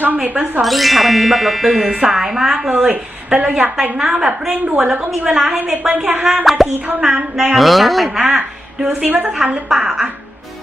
ช่อง Maple Story ค่ะ วันนี้แบบเราตื่นสายมากเลย แต่เราอยากแต่งหน้าแบบเร่งด่วน แล้วก็มีเวลาให้ Maple แค่ 5 นาทีเท่านั้นนะคะในการแต่งหน้า ดูซิว่าจะทันหรือเปล่าอะ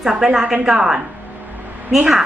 จับเวลากันก่อน นี่ค่ะ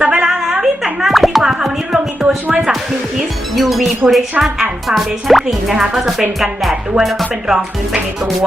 จับเวลาแล้วรีบแต่งหน้ากันดีกว่าค่ะ วันนี้เรามีตัวช่วยจาก q k i s UV Protection and Foundation Cream นะคะ ก็จะเป็นกันแดดด้วยแล้วก็เป็นรองพื้นไปในตัว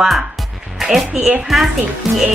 SPF 50 PA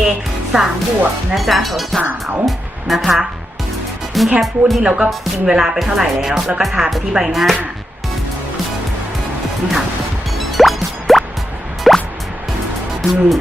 3 บวกนะจ๊ะสาวๆนะคะ นี่แค่พูดนี่เราก็กินเวลาไปเท่าไหร่แล้ว แล้วก็ทาไปที่ใบหน้า นี่ค่ะอืม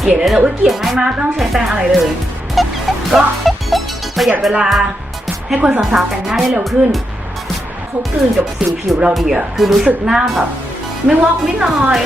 เกลี่ยได้เลยอุ้ยเกลี่ยง่ายมากไม่ต้องใช้แปรงอะไรเลย ก็ประหยัดเวลาให้คนสาวๆแต่งหน้าได้เร็วขึ้นเขากลืนกับสีผิวเราดีอะคือรู้สึกหน้าแบบ ไม่วอกไม่ลอย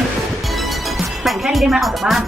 แต่งแค่นี้ได้ไหมออกจากบ้าน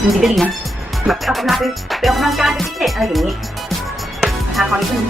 จริงๆก็ดีนะแบบไปออกกำลังไปไปออกกำลังกายไปฟิตเนสอะไรอย่างนี้ ทาคอนิดนึง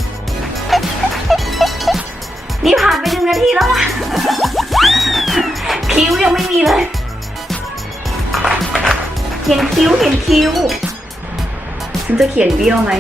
นี่ผ่านไปหนึ่งนาทีแล้วอะคิ้วยังไม่มีเลย เขียนคิ้วเขียนคิ้ว ฉันจะเขียนเบี้ยวไหม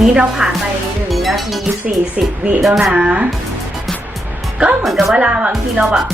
นี่เราผ่านไปหนึ่งนาทีสี่สิบวิแล้วนะ ก็เหมือนกับเวลาบางทีเราแบบ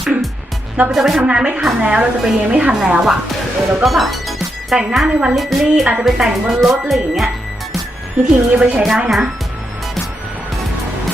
เราจะไปทำงานไม่ทันแล้ว เราจะไปเรียนไม่ทันแล้วอะ่ะเออเราก็แบบ แต่งหน้าในวันรีบๆอาจจะไปแต่งบนรถอะไรอย่างเงี้ยวิธีนี้ไปใช้ได้นะ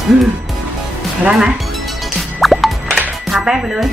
อืมใช้ได้ไหมทาแป้งไปเลย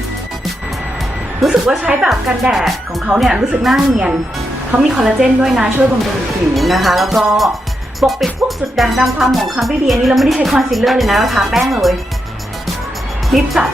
รู้สึกว่าใช้แบบกันแดดของเขาเนี่ยรู้สึกหน้าเนียนเขามีคอลลาเจนด้วยนะช่วยบำรุงผิวนะคะ แล้วก็ปกปิดพวกจุดด่างดำความหมองคล้ำไม่ดีอันนี้เราไม่ได้ใช้คอนซีลเลอร์เลยนะเราทาแป้งเลยรีบจัด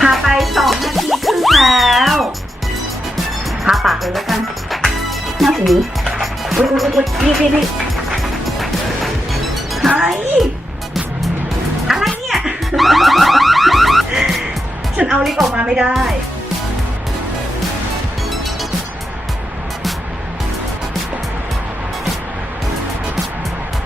ทาไปสองนาทีครึ่งแล้วาปากเลยแล้วกันน้าสีนี้อุ้ยอุ้ยอุ้ยรีบรีบรีบเฮ้ยอะไรเนี่ย ฉันเอาลิปออกมาไม่ได้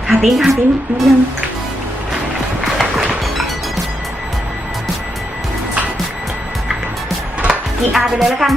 ทาติ้งทาติ้งนิดนึงกีอาไปเลยแล้วกัน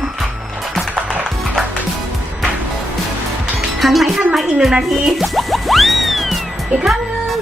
ทันไหมทันไหมอีกหนึ่งนาที อีกข้างหนึ่ง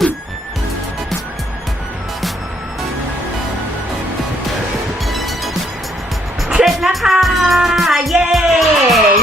เสร็จแล้วค่ะ เย้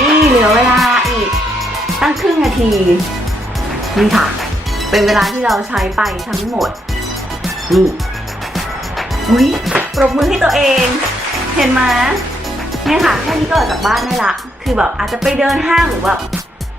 นี่เหลือเวลาอีก ตั้งครึ่งนาที นี่ค่ะ เป็นเวลาที่เราใช้ไปทั้งหมด นี่อุ้ยปรบมือให้ตัวเอง เห็นไหมเนี่ยค่ะ แค่นี้ก็ออกจากบ้านได้ละ คือแบบอาจจะไปเดินห้างหรือแบบ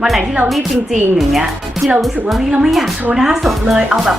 วันไหนที่เรารีบจริง ๆ อย่างเงี้ย ที่เรารู้สึกว่าเฮ้ยเราไม่อยากโชว์หน้าสดเลย เอาแบบ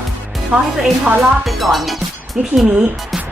พอให้ตัวเองพอรอดไปก่อนเนี่ยวิธีนี้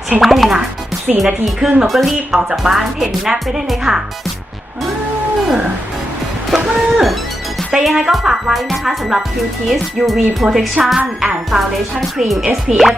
ใช้ได้เลยนะ4นาทีครึ่งเราก็รีบออกจากบ้านเห็นแนบไปได้เลยค่ะปมือแต่ยังไงก็ฝากไว้นะคะสำหรับ q t i s UV Protection and Foundation Cream SPF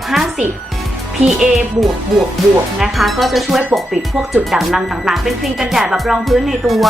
50 PA บวกบวกบวกนะคะ ก็จะช่วยปกปิดพวกจุดด่างดำต่างๆ เป็นครีมกันแดดแบบรองพื้นในตัว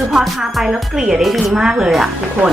คือพอทาไปแล้วเกลี่ยได้ดีมากเลยอะทุกคน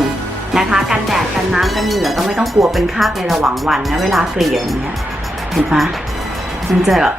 นะคะกันแดดกันน้ำกันเหงื่อก็ไม่ต้องกลัวเป็นคราบในระหว่างวันนะเวลาเกลี่ยอย่างเงี้ยเห็นปะมันจะแบบ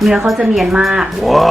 เนื้อเขาจะเนียนมาก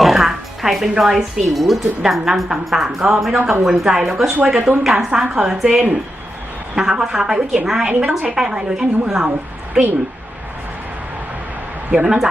นะคะใครเป็นรอยสิวจุดด่างดำต่างๆ ก็ไม่ต้องกังวลใจแล้วก็ช่วยกระตุ้นการสร้างคอลลาเจนนะคะพอทาไปอุ้ยเกลี่ยง่าย อันนี้ไม่ต้องใช้แปรงอะไรเลยแค่นิ้วมือเรา กลิ่น เดี๋ยวไม่มั่นใจ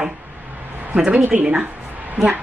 เหมือนจะไม่มีกลิ่นเลยนะเนี่ย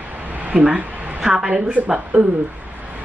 เห็นไหมทาไปแล้วรู้สึกแบบเออ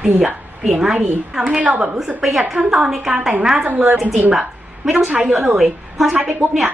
ดีอะเกลี่ยง่ายดีทำให้เราแบบรู้สึกประหยัดขั้นตอนในการแต่งหน้าจังเลย จริง ๆ แบบ ไม่ต้องใช้เยอะเลย พอใช้ไปปุ๊บเนี่ย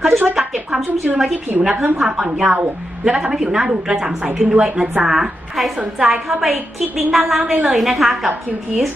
เขาจะช่วยกักเก็บความชุ่มชื้นไว้ที่ผิวนะเพิ่มความอ่อนเยาว์แล้วก็ทำให้ผิวหน้าดูกระจ่างใสขึ้นด้วยนะจ๊ะใครสนใจเข้าไปคลิกลิงก์ด้านล่างได้เลยนะคะ กับ q t i s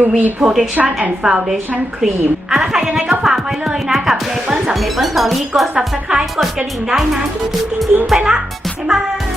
UV Protection and Foundation Cream อะแล้วค่ะยังไงก็ฝากไว้เลยนะ กับ Maple จาก Maple Story กด Subscribe กดกระดิ่งได้นะ กิ้งกิ้งกิ้งกิ้งไปละ บ๊ายบาย